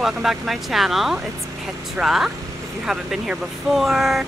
welcome back to my channel. It's Petra. If you haven't been here before,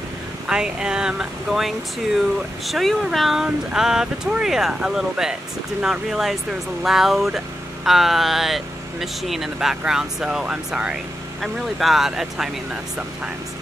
I am going to show you around uh, Victoria a little bit. Did not realize there was a loud uh, machine in the background, so I'm sorry. I'm really bad at timing this sometimes.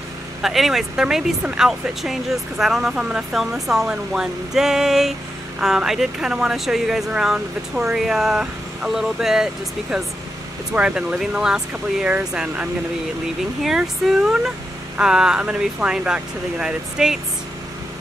But anyways, there may be some outfit changes because I don't know if I'm going to film this all in one day. Um, I did kind of want to show you guys around Victoria a little bit just because it's where I've been living the last couple years and I'm going to be leaving here soon. Uh, I'm going to be flying back to the United States,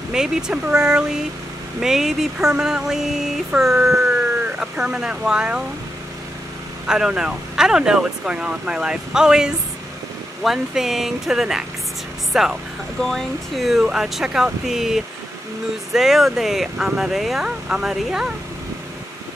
maybe temporarily, maybe permanently for a permanent while. I don't know. I don't know what's going on with my life. Always one thing to the next. So, going to uh, check out the Museo de Amarilla. Amarilla?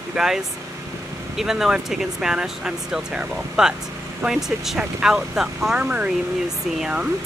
You guys, even though I've taken Spanish, I'm still terrible. But going to check out the Armory Museum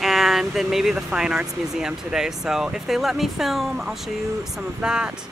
and then maybe the Fine Arts Museum today. So if they let me film, I'll show you some of that.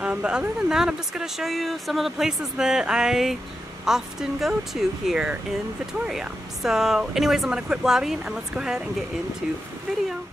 Um, but other than that, I'm just gonna show you some of the places that I often go to here in Victoria. So anyways, I'm gonna quit blabbing and let's go ahead and get into the video.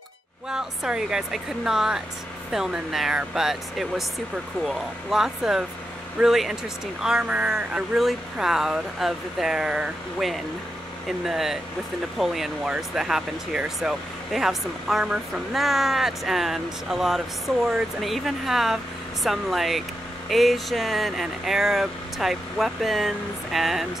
Sorry you guys, I could not film in there, but it was super cool. Lots of really interesting armor. I'm really proud of their win in the with the Napoleon Wars that happened here. So they have some armor from that and a lot of swords and they even have some like Asian and Arab type weapons and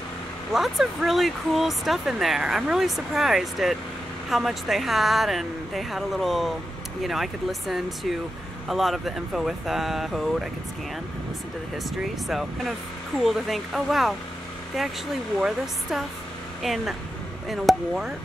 lots of really cool stuff in there. I'm really surprised at how much they had and they had a little, you know, I could listen to a lot of the info with a code I could scan and listen to the history. So kind of cool to think, oh wow, they actually wore this stuff in in a war.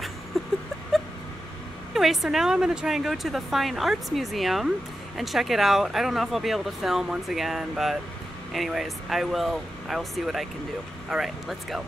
anyway, so now I'm gonna try and go to the Fine Arts Museum and check it out. I don't know if I'll be able to film once again, but anyways, I will I will see what I can do. All right, let's go.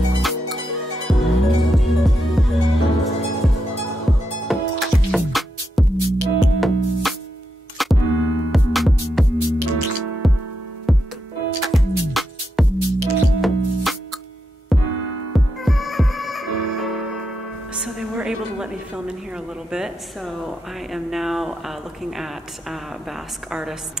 Were able to let me film in here a little bit. So I am now uh, looking at uh, Basque artist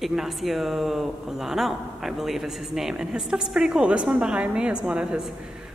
Ignacio Olano, I believe is his name. And his stuff's pretty cool. This one behind me is one of his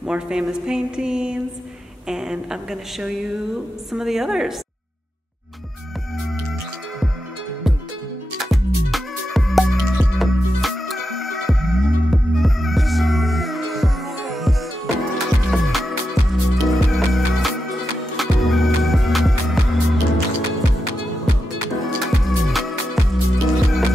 more famous paintings. And I'm gonna show you some of the others.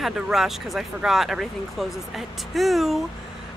Had to rush because I forgot everything closes at 2.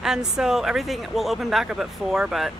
And so everything will open back up at 4, but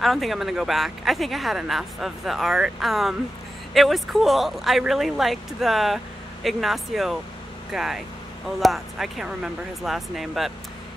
I don't think I'm to go back. I think I had enough of the art. Um, it was cool. I really liked the Ignacio guy. Olat. I can't remember his last name, but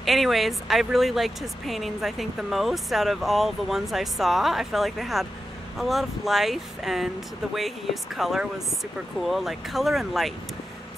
anyways, I really liked his paintings, I think, the most out of all the ones I saw. I felt like they had a lot of life and the way he used color was super cool like color and light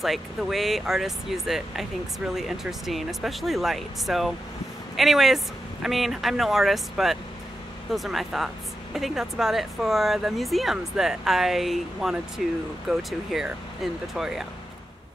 like the way artists use it I think is really interesting especially light. So anyways I mean I'm no artist but those are my thoughts. I think that's about it for the museums that I wanted to go to here in Victoria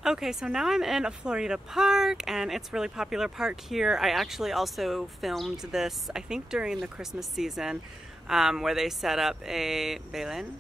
Okay, so now I'm in a Florida park and it's really popular park here. I actually also filmed this, I think during the Christmas season, um, where they set up a Belen,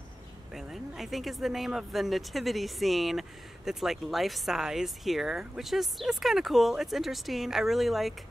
Belen, I think is the name of the nativity scene that's like life-size here, which is, is kind of cool. It's interesting. I really like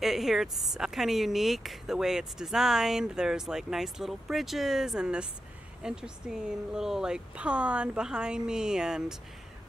it here. It's uh, kind of unique the way it's designed. There's like nice little bridges and this interesting little like pond behind me and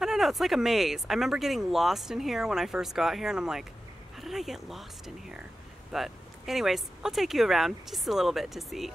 I don't know, it's like a maze. I remember getting lost in here when I first got here and I'm like, how did I get lost in here? But anyways, I'll take you around just a little bit to see.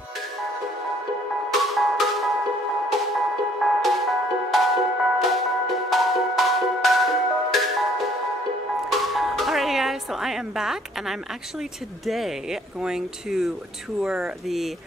I am back and I'm actually today going to tour the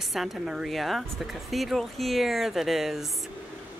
Santa Maria. It's the cathedral here that is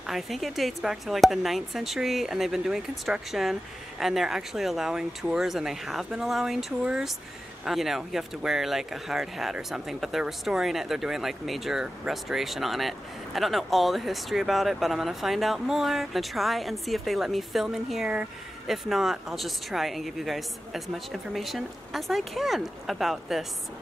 I think it dates back to like the 9th century and they've been doing construction and they're actually allowing tours and they have been allowing tours. Um, you know, you have to wear like a hard hat or something, but they're restoring it. They're doing like major restoration on it. I don't know all the history about it, but I'm gonna find out more. I'm gonna try and see if they let me film in here. If not, I'll just try and give you guys as much information as I can about this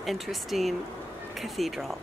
interesting cathedral.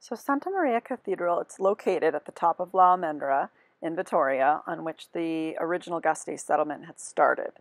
So Santa Maria Cathedral, it's located at the top of La Almendra in Vitoria, on which the original Gasteiz settlement had started.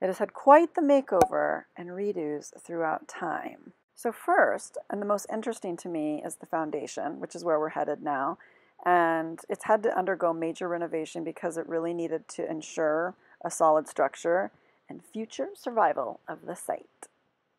It has had quite the makeover and redos throughout time. So first, and the most interesting to me, is the foundation, which is where we're headed now. And it's had to undergo major renovation because it really needed to ensure a solid structure and future survival of the site.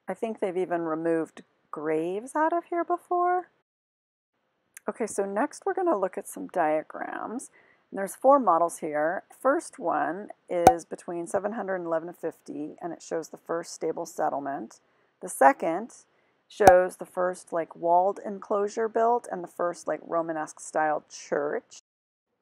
I think they've even removed graves out of here before. Okay, so next we're going to look at some diagrams. There's four models here. First one is between 711 and 1150, and it shows the first stable settlement. The second shows the first like walled enclosure built and the first like Romanesque style church.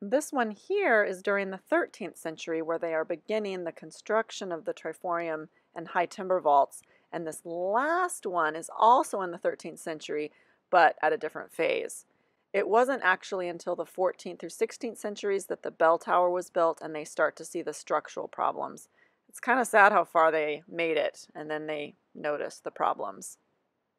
This one here is during the 13th century where they are beginning the construction of the triforium and high timber vaults. And this last one is also in the 13th century, but at a different phase. It wasn't actually until the 14th through 16th centuries that the bell tower was built and they start to see the structural problems. It's kind of sad how far they made it and then they noticed the problems.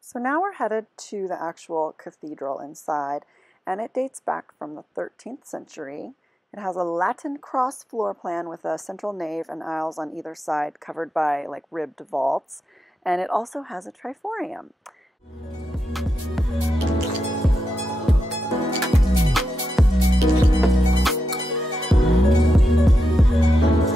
So now we're headed to the actual cathedral inside and it dates back from the 13th century. It has a Latin cross floor plan with a central nave and aisles on either side covered by like ribbed vaults and it also has a triforium.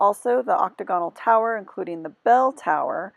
Also, the octagonal tower, including the bell tower,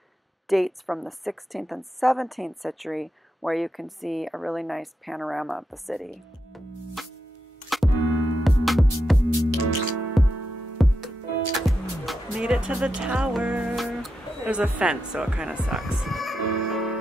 dates from the 16th and 17th century, where you can see a really nice panorama of the city. Made it to the tower. There's a fence, so it kind of sucks.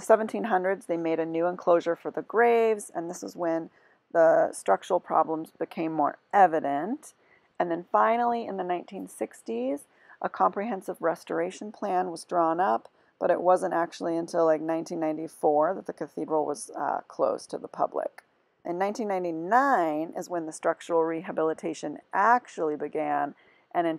The 1700s, they made a new enclosure for the graves, and this is when the structural problems became more evident. And then finally, in the 1960s, a comprehensive restoration plan was drawn up, but it wasn't actually until like 1994 that the cathedral was uh, closed to the public. In 1999 is when the structural rehabilitation actually began, and in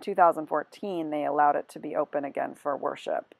2014 they allowed it to be open again for worship.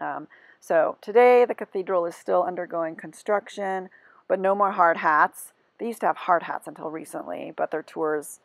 Um, so today the cathedral is still undergoing construction, but no more hard hats. They used to have hard hats until recently, but their tours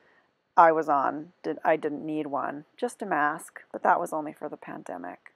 I was on, did, I didn't need one, just a mask, but that was only for the pandemic.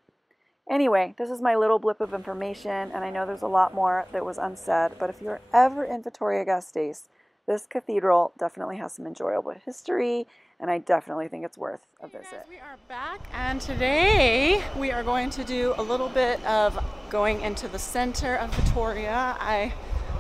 Anyway, this is my little blip of information, and I know there's a lot more that was unsaid, but if you're ever in Vitoria Gasteiz, this cathedral definitely has some enjoyable history and I definitely think it's worth a visit. we are back and today we are going to do a little bit of going into the center of Vitoria. I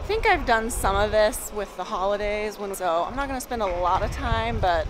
think I've done some of this with the holidays when so I'm not going to spend a lot of time but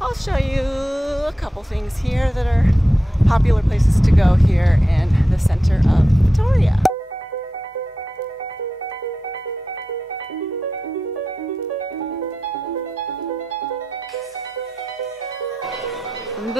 I'll show you a couple things here that are popular places to go here in the center of Vitoria.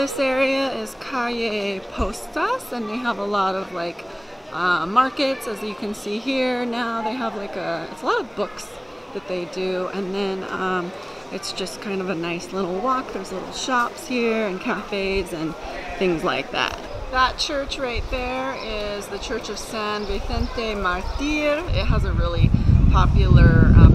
This area is Calle Postas and they have a lot of like uh, markets as you can see here now they have like a it's a lot of books that they do and then um, it's just kind of a nice little walk there's little shops here and cafes and things like that that church right there is the Church of San Vicente Martir. It has a really popular uh,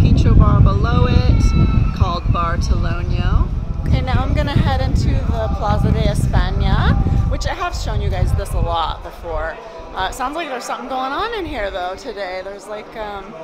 pincho bar below it called Bar Toloño. Okay, now I'm gonna head into the Plaza de España, which I have shown you guys this a lot before. Uh, it sounds like there's something going on in here though today. There's like um,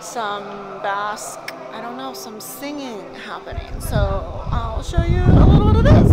some Basque, I don't know, some singing happening. So I'll show you a little bit of this.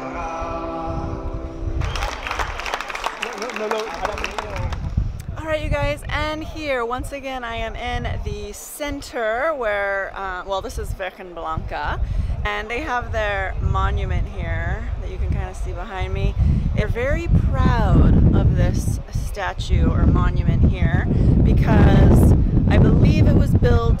Alright you guys, and here once again I am in the center where, uh, well this is Virgen Blanca, and they have their monument here that you can kind of see behind me. They're very proud of this statue or monument here because I believe it was built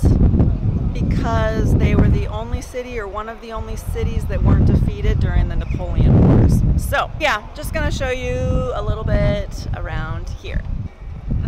because they were the only city or one of the only cities that weren't defeated during the Napoleon Wars. So yeah, just gonna show you a little bit around here.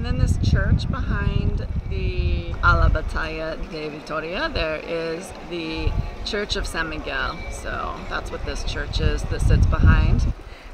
And then this church behind the A la Batalla de Vitoria, there is the Church of San Miguel. So that's what this church is that sits behind.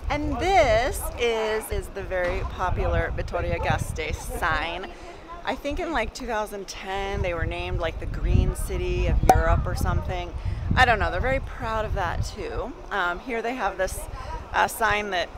And this is, is the very popular Vitoria Gasteiz sign. I think in like 2010 they were named like the Green City of Europe or something. I don't know, they're very proud of that too. Um, here they have this uh, sign that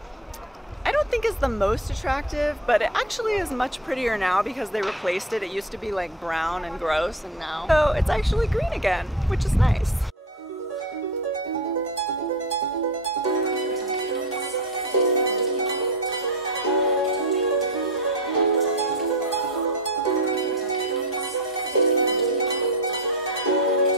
I don't think is the most attractive, but it actually is much prettier now because they replaced it. It used to be like brown and gross and now, so it's actually green again, which is nice.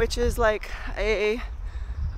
Which is like a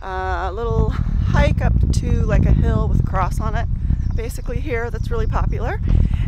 uh, little hike up to like a hill with a cross on it, basically here that's really popular.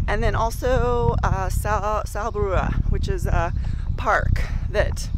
And then also uh, Sal Salburua, which is a park that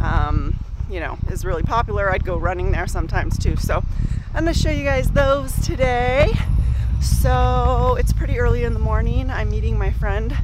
um, you know is really popular. I'd go running there sometimes too. So I'm gonna show you guys those today. So it's pretty early in the morning. I'm meeting my friend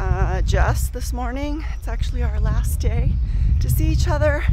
uh, Jess this morning. It's actually our last day to see each other.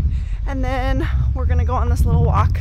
And then we're gonna go on this little walk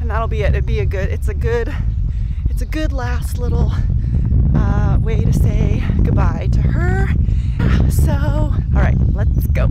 and that'll be it. It'd be a good, it's a good, it's a good last little uh, way to say goodbye to her. So, all right, let's go.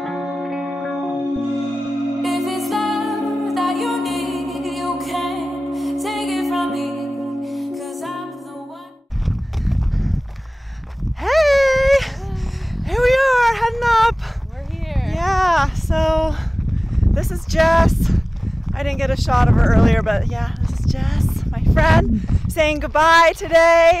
Shot of her earlier, but yeah, this is Jess, my friend, saying goodbye today.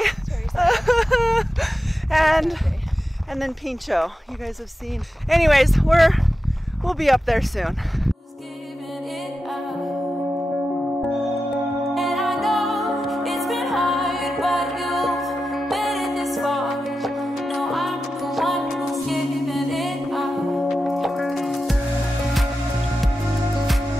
and and then Pincho, you guys have seen. Anyways, we're we'll be up there soon.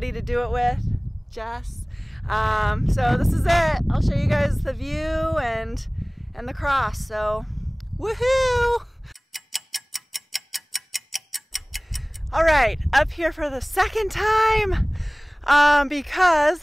Buddy to do it with, Jess. Um, so this is it. I'll show you guys the view and and the cross. So woohoo! All right, up here for the second time um, because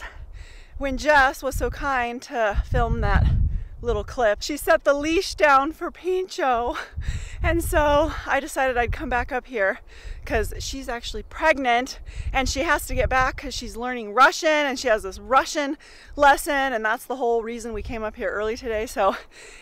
when Jess was so kind to film that little clip, she set the leash down for Pincho. And so I decided I'd come back up here because she's actually pregnant and she has to get back because she's learning Russian and she has this Russian lesson and that's the whole reason we came up here early today. So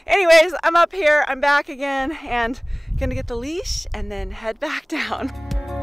anyways, I'm up here, I'm back again and gonna get the leash and then head back down.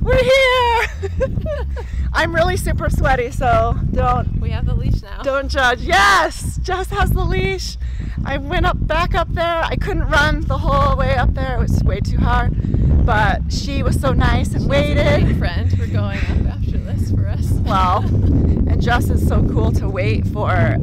We're here. I'm really super sweaty, so don't. We have the leash now. Don't judge. Yes, Jess has the leash. I went up back up there. I couldn't run the whole way up there. It was way too hard. But she was so nice and She's waited. Friend for going up after this for us. Well, and Jess is so cool to wait for,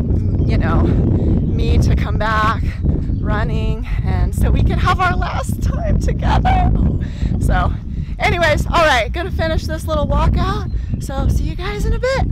you know, me to come back running and so we can have our last time together. Oh. So, anyways, all right, gonna finish this little walkout. So, see you guys in a bit.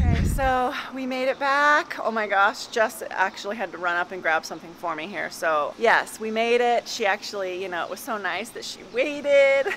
Okay, so we made it back. Oh my gosh, Jess actually had to run up and grab something for me here. So, yes, we made it. She actually, you know, it was so nice that she waited.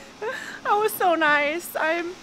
that was so nice. I'm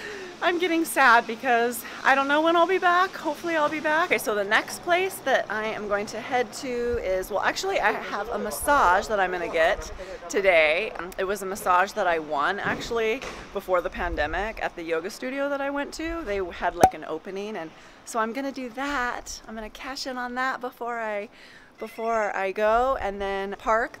I'm getting sad because I don't know when I'll be back. Hopefully I'll be back. Okay, so the next place that I am going to head to is, well actually I have a massage that I'm gonna get today. Um, It was a massage that I won actually before the pandemic at the yoga studio that I went to. They had like an opening and so I'm gonna do that. I'm gonna cash in on that before I before I go and then park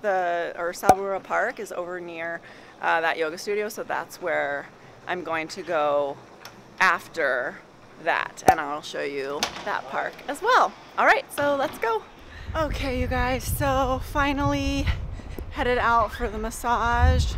the or Salburua Park is over near uh, that yoga studio so that's where I'm going to go after that and I'll show you that park as well. All right, so let's go. Okay, you guys, so finally headed out for the massage.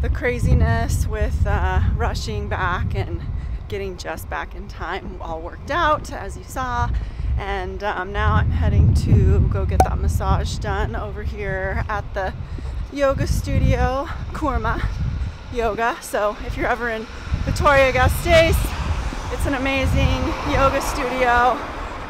The craziness with uh, rushing back and getting just back in time all worked out as you saw. And um, now I'm heading to go get that massage done over here at the yoga studio, Kurma Yoga. So if you're ever in Victoria Gasteiz, it's an amazing yoga studio.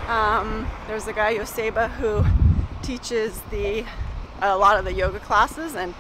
Um, there's a guy Joseba who teaches the a lot of the yoga classes, and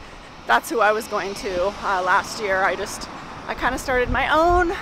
that's who I was going to uh, last year. I just I kind of started my own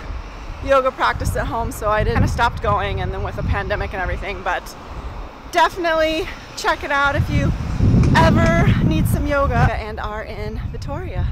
yoga practice at home, so I kind of stopped going, and then with the pandemic and everything. But definitely check it out if you ever need some yoga and are in Victoria.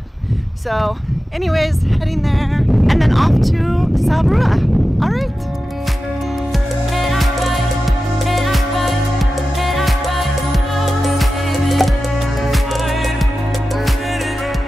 So, anyways, heading there, and then off to Salburua. All right.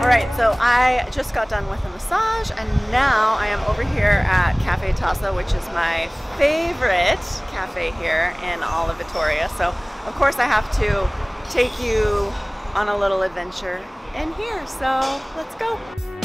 All right, so I just got done with a massage and now I am over here at Cafe Tasa, which is my favorite cafe here in all of Victoria. So of course I have to take you on a little adventure in here. So let's go.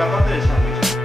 La parte del sándwich.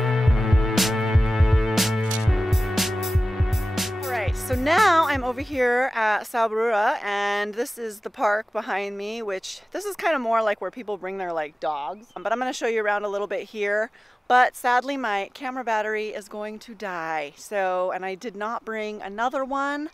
All right, so now I'm over here at Salburua, and this is the park behind me, which this is kind of more like where people bring their like dogs. But I'm going to show you around a little bit here. But sadly, my camera battery is going to die. So, and I did not bring another one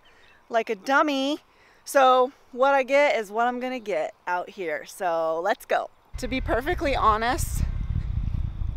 like a dummy. So what I get is what I'm going to get out here. So let's go. To be perfectly honest,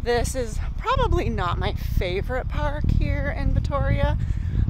this is probably not my favorite park here in Victoria.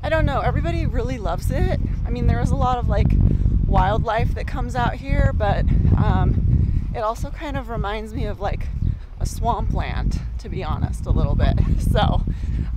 I don't know, everybody really loves it. I mean, there is a lot of like wildlife that comes out here, but um, it also kind of reminds me of like a swampland, to be honest, a little bit. So,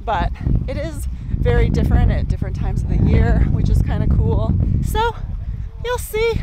but it is very different at different times of the year, which is kind of cool. So, you'll see.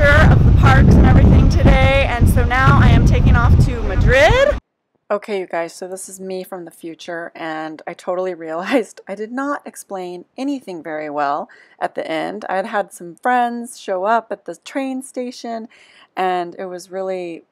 Of the parks and everything today, and so now I am taking off to Madrid. Okay, you guys, so this is me from the future, and I totally realized I did not explain anything very well at the end. I had had some friends show up at the train station, and it was really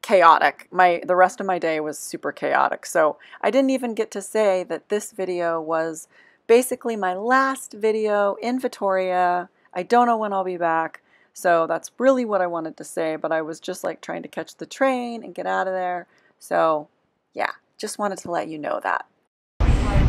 chaotic. My the rest of my day was super chaotic. So I didn't even get to say that this video was basically my last video in Vitoria. I don't know when I'll be back. So that's really what I wanted to say, but I was just like trying to catch the train and get out of there. So yeah, just wanted to let you know that.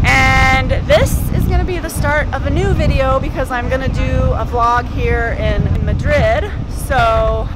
And this is going to be the start of a new video because I'm going to do a vlog here in Madrid. So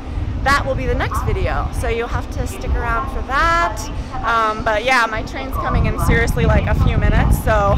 that will be the next video. So you'll have to stick around for that. Um, but yeah, my train's coming in seriously like a few minutes. So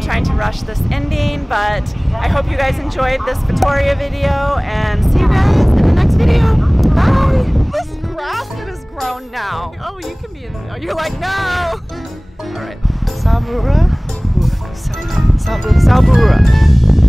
I'm trying to rush this ending. But I hope you guys enjoyed this Vitoria video and see you guys in the next video. Bye. This grass that is grown now. Oh, you can be in. Oh, you're like, no! Alright. Sabura. Sabura. Sabura.